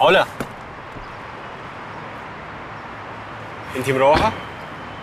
علا انت مروحة؟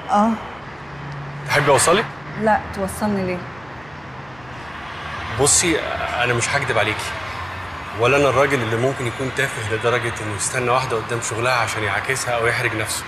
آه. تحبي اوصلك لا توصلني ليه؟ بصي أنا مش هكدب عليكي. ولا أنا الراجل اللي ممكن يكون تافه لدرجة انه يستنى واحدة قدام شغلها عشان يعاكسها أو يحرج نفسه.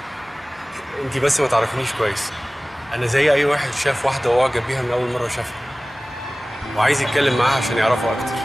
انت بس ما تعرفنيش كويس. أنا زي اي واحد شاف واحدة واعجب بيها من اول مرة شافها. وعايز يتكلم معاها عشان يعرفوا أكتر.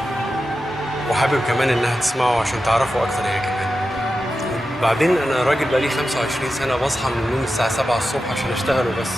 وحابب كمان إنها تسمعه عشان تعرفه أكتر هي كمان. بعدين أنا راجل بقالي 25 سنة بصحى من النوم الساعة 7 الصبح عشان أشتغل وبس.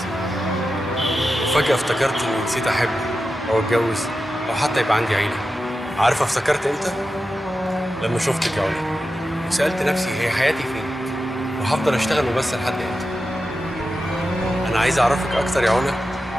وفجأة افتكرت إني نسيت أحب أو أتجوز أو حتى يبقى عندي عيلة. عارفه افتكرت إمتى؟ لما شفتك يا علا وسألت نفسي هي حياتي فين؟ وهفضل أشتغل وبس لحد إمتى. أنا عايز أعرفك أكتر يا علا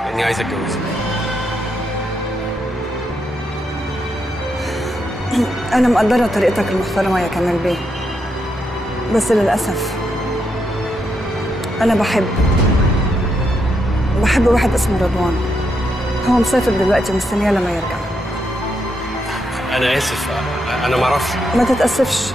لأني عايز أتجوزك. أنا مقدرة طريقتك المحترمة يا كمال بيه. بس للأسف أنا بحب بحب واحد اسمه رضوان. هو مسافر دلوقتي ومستنية لما يرجع. أنا آسف أنا ما أعرفش. ما تتأسفش.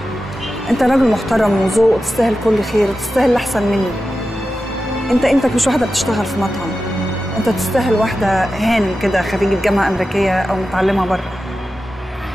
أنت راجل محترم وذوق وتستاهل كل خير وتستاهل الاحسن مني. أنت أنتك مش واحدة بتشتغل في مطعم. أنت تستاهل واحدة هانم كده خريجة جامعة أمريكية أو متعلمة بره.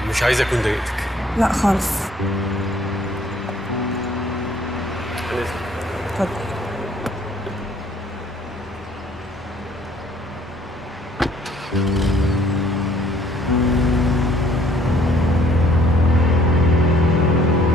مش عايز أكون ضايقتك. لا خالص. اتفضل.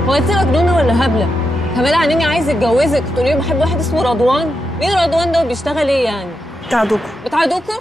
هو انت مجنونه ولا هبلة؟ كمال عنيني عايز يتجوزك. تقولي له بحب واحد اسمه رضوان. مين رضوان ده وبيشتغل إيه يعني؟ تعدوكوا بتعادوكوا؟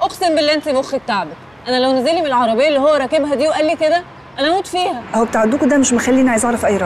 أقسم بالله أنت مخك تعبك أنا لو نزل لي من العربية اللي هو راكبها دي وقال لي كده أنا أموت فيها. أهو بتاع ده مش مخليني عايز أعرف أي راجل